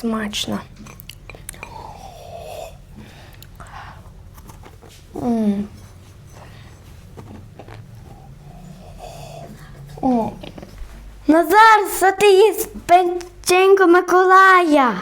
смачно. М. О. Назар, що ти їсть печеньку Миколая?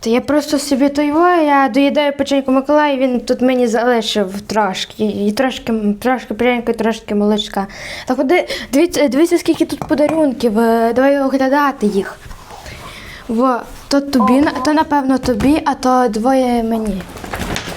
То я просто собі той во, я доїдаю печеньку Миколая, він тут мені залишив трошки. І трошки, трошки печенька, і трошки молочка. Так дивіться, дивіться, скільки тут подарунків. е, Давай оглядати їх. Во, то тобі, то напевно тобі, а то двоє мені.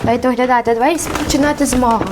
Давайте оглядати. Давай починати з мого.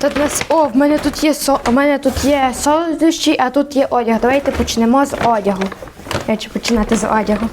Тут нас, о, в мене тут є со, у мене тут є солодощі, а тут є одяг. Давайте почнемо з одягу. Я хочу починати з одягу.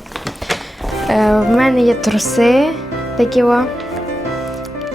Е, в мене є труси, такі о,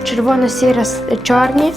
червоно-сіро чорні.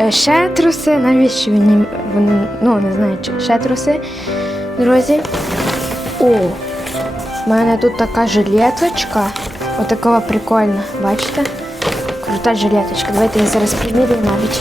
Е, ще труси, навіщо вони, вони, ну не знаю, чи ще труси. Друзі. О, в мене тут така жилеточка. Отакова прикольна, бачите? Крута жилеточка. Давайте я зараз примірюю навіть.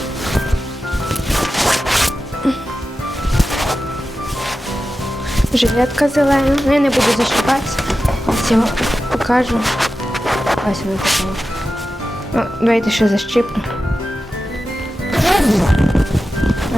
Жилетка зелена. Ну, я не буду защипатися. Ось я вам покажу. Ось вона така. Ну, давайте ще защипну.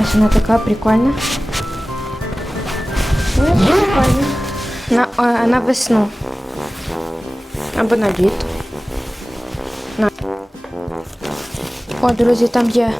Ось вона така прикольна. На, а, на весну. Або на літо. На. О, друзі, там є.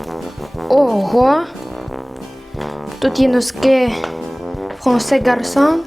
Ого! Тут є носки Франсе Гарсон,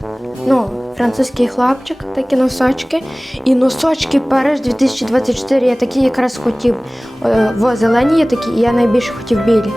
ну, французький хлопчик, такі носочки. І носочки Париж 2024. Я такі якраз хотів. Е, Во зелені є такі, і я найбільше хотів білі.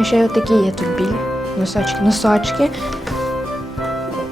І ще такі є тут білі. Носочки. Носочки.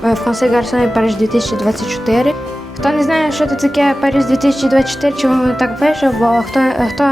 Е, Франсе Гарсон Париж 2024. Хто не знає, що це таке Париж 2024, чому він так пише, бо хто, хто,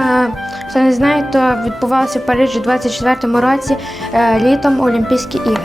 хто не знає, то відбувалося в Парижі у 24 році е, літом Олімпійські ігри.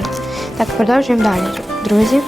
Так, продовжуємо далі, друзі.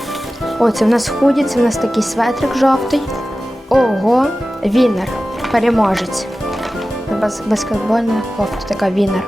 О, це в нас худі, це в нас такий светрик жовтий. Ого, вінер, переможець. Без, баскетбольна кофта, така вінер.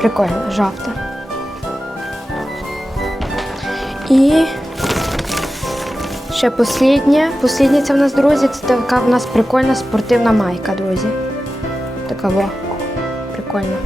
Прикольно, жовта. І ще посліднє. Посліднє це в нас, друзі, це така в нас прикольна спортивна майка, друзі. Така во. Прикольна.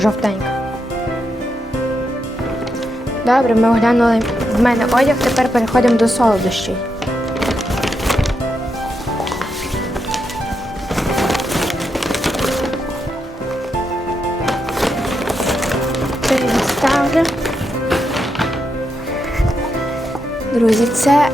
Жовтенька. Добре, ми оглянули в мене одяг, тепер переходимо до солодощів. Це. Друзі, це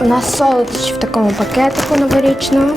у нас солодощі в такому пакетику новорічному.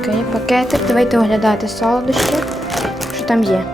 Окей, пакетик. Давайте оглядати солодощі. Що там є?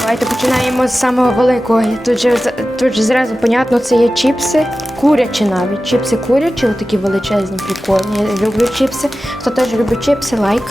Давайте починаємо з самого великого. Тут же, тут же зразу понятно, це є чіпси, курячі навіть. Чіпси курячі, отакі величезні, прикольні. Я люблю чіпси. Хто теж любить чіпси, лайк.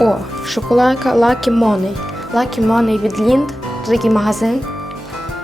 О, шоколадка Lucky Money. Lucky Money від Lind. Це такий магазин.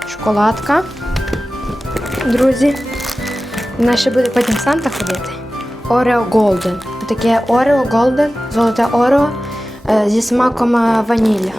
Шоколадка. Друзі. Нас ще буде потім Санта ходити. Oreo Golden. Таке Oreo Golden, золоте Oreo е, зі смаком е, ванілля.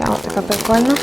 От така прикольна.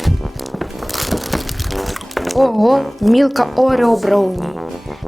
Ого, мілка Орео Брауні.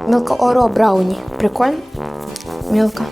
Мілка Орео Брауні. Прикольно? Мілка.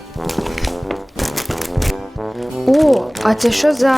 О, а це що за.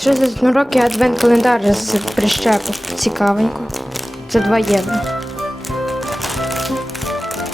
Що за шнурок і адвент календар з прищепу? Цікавенько. Це 2 євро.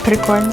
Прикольно.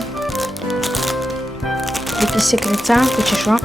Якісь секретянки чи що.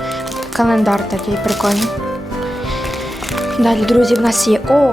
Календар такий прикольний. Далі, друзі, в нас є. О!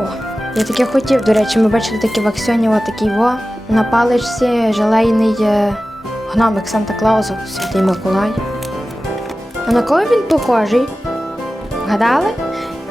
Я таке хотів, до речі, ми бачили такі в аксіоні, такий во. На паличці желейний е, гномик Санта Клаусу, Святий Миколай. А на кого він похожий? Вгадали?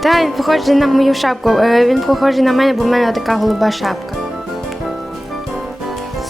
Та, він похожий на мою шапку. Е, Він похожий на мене, бо в мене така голуба шапка.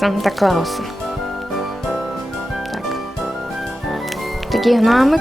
Санта Клауса. Такий гномик.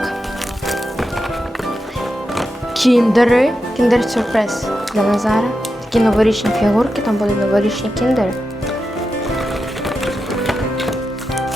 Кіндери. Кіндер сюрприз для Назара. Такі новорічні фігурки, там будуть новорічні кіндери.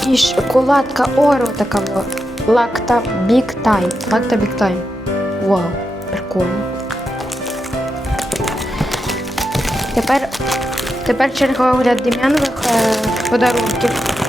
І шоколадка Оро така во. Лакта Big Time. Лакта Big Time. Вау, прикольно. Тепер Тепер черга огляд Дем'янових е, подарунків.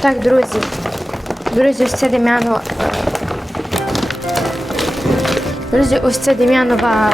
Так, друзі. Друзі, ось це Дем'янова. е, Друзі, ось це Дем'янова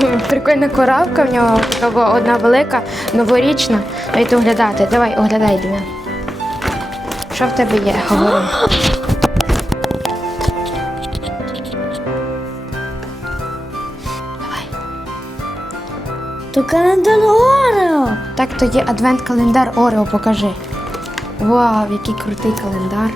прикольна коробка в нього, така була одна велика, новорічна. Давайте оглядати. Давай, оглядай, Дем'ян. Що в тебе є? Говори. То календар Орео. Так, то є адвент-календар Орео, покажи. Вау, який крутий календар.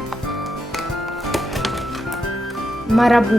Марабу.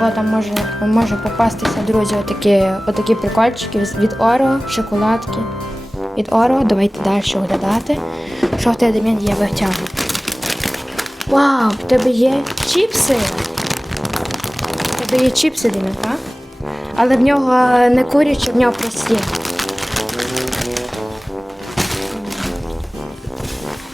О, там може, може попастися, друзі, отакі, отакі прикольчики від Орео, шоколадки. Від Орео, давайте далі оглядати. Що в тебе Дем'ян є витягу? Вау, в тебе є чіпси. В тебе є чіпси, Дем'ян, так? Але в нього не курячі, в нього прості.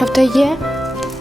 Що є?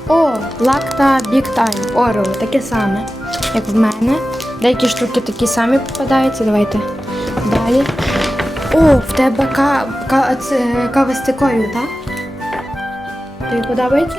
О, лакта Big Time Орео, таке саме, як в мене. Деякі штуки такі самі попадаються. Давайте далі. О, в тебе ка, ка, кава з цикорію, так? Тобі подобається?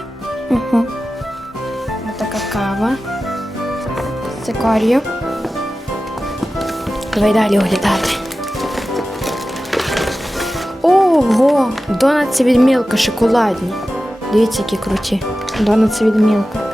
Угу. Ось кава. З цикорію. Давай далі оглядати. Ого! Донатси від Мілка шоколадні. Дивіться, які круті. Донатси від Мілка.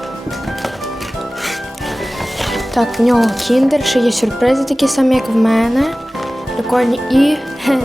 Так, в нього кіндер, ще є сюрпризи такі самі, як в мене. Прикольні. І хе,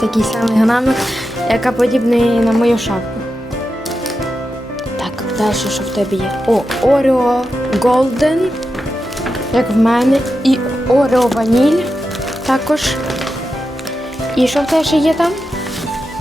такий самий гномик, яка подібний на мою шапку. Так, далі що в тебе є? О, Oreo Golden, як в мене, і Oreo Ваніль також. І що в тебе ще є там?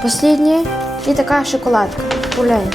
Посліднє. І така шоколадка. Гуляє.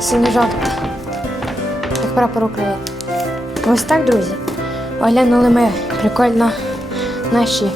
Синьо-жовта. Як прапор України. Ось так, друзі. Оглянули ми прикольно наші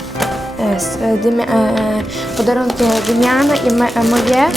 е, е, Дем'я- е, подарунки Дем'яна і е, моє.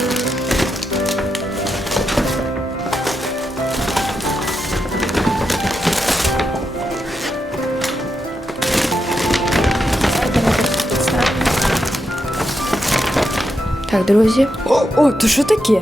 Так, друзі. О, о, то що таке?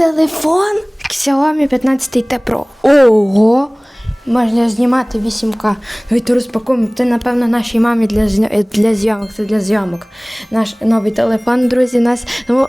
Телефон Xiaomi 15 T Pro. Ого! Можна знімати 8К. Давайте розпакуємо. Це, напевно, нашій мамі для, е, для зйомок. Це для зйомок. Наш новий телефон, друзі, у нас. Тому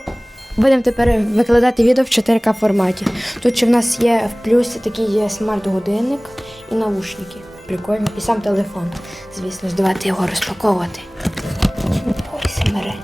будемо тепер викладати відео в 4К форматі. Тут ще в нас є в плюсі такий є смарт-годинник і наушники. Прикольно. І сам телефон. Звісно ж, давайте його розпаковувати. Ой, смири.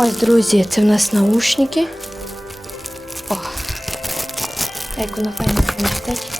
Ось, друзі, це в нас наушники. О, як воно файно помістить.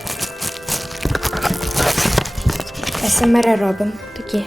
СМР робимо. Такі.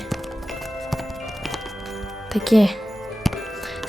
Такі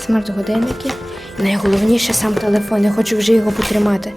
смарт-годинники. Найголовніше сам телефон. Я хочу вже його потримати.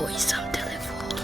Ой, сам телефон.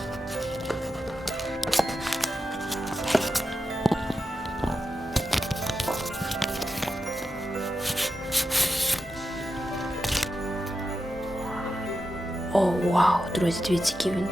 О, вау, друзі, дивіться, який він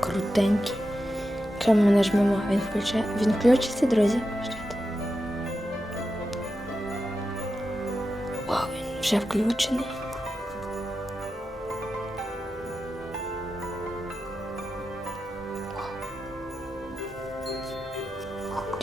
крутенький. Якщо ми нажмемо, він включає. Він включиться, друзі. Вау, він вже включений.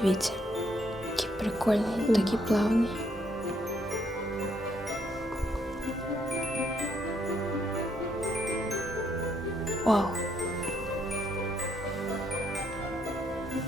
Дивіться, який прикольний, такий плавний. Вау.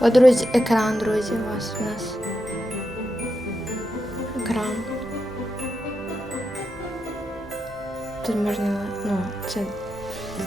О, друзі, екран, друзі, у вас у нас. Екран. Тут можна, ну, це,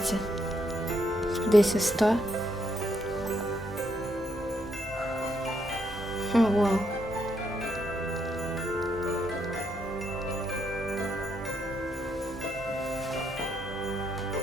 це десь 100. Вау.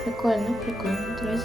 Прикольно, прикольно, друзі.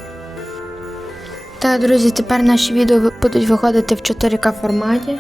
Так, друзі, тепер наші відео будуть виходити в 4К форматі.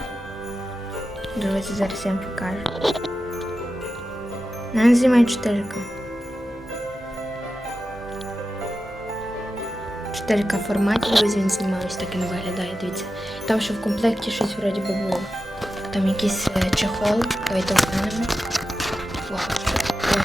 Друзі, зараз я вам покажу. Нам знімає 4К. 4К форматі, друзі, він знімав ось так і не виглядає, дивіться. Там ще в комплекті щось вроді би було. Там якийсь е, чехол, давайте оглянемо.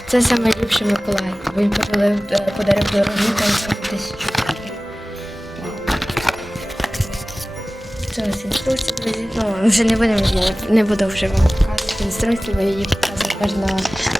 Це ліпше Миколай. Він подарив, е, подарив дорогу за тисячу гривень. Це ось інструкція, друзі. Ну, вже не будемо я не буду вже вам показувати інструкцію, бо її показую кожного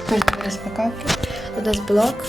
кожного розпаковки. Тут ось блок,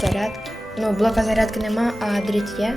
зарядки. Ну, блока зарядки нема, а дріт є.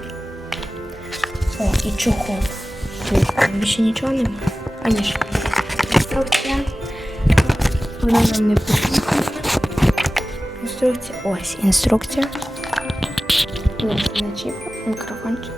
О, і там більше нічого нема. А ні, ще інструкція. Вона нам не потрібна. Інструкція. Ось інструкція. Ось на мікрофончик.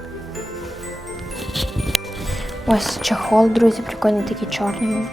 Ось чехол, друзі, прикольний такий чорний.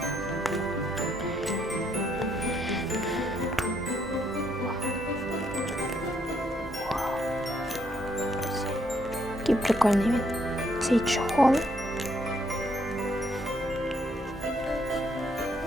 Прикольний він. Цей чехол.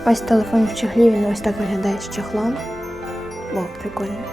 Ось телефон в чехлі, він ось так виглядає з чехлом. О, прикольно.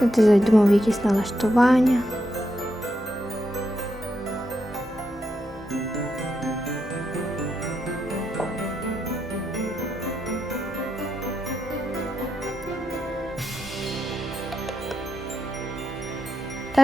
Тут я думав якісь налаштування.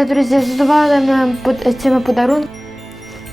Друзі, я задоволена цими подарунками.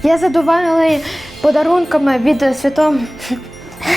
Я задоволений подарунками від святого.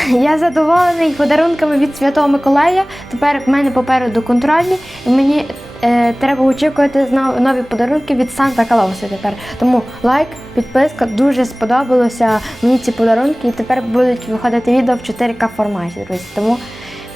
Я задоволений подарунками від Святого Миколая. Тепер в мене попереду контрольні, і мені е, треба очікувати нові подарунки від Санта Клауса тепер. Тому лайк, підписка, дуже сподобалося мені ці подарунки, і тепер будуть виходити відео в 4К форматі, друзі. Тому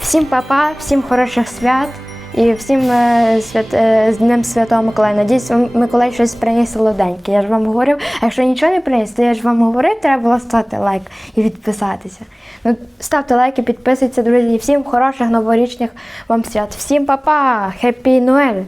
всім па-па, всім хороших свят. І всім е, свят, е, з Днем Святого Миколая. Надіюсь, Миколай щось приніс солоденьке. Я ж вам говорив, а якщо нічого не приніс, то я ж вам говорив, треба було ставити лайк і підписатися. Ну, ставте лайки, підписуйтесь, друзі. І всім хороших новорічних вам свят. Всім па-па! Хеппі Нуель!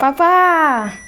Па-па!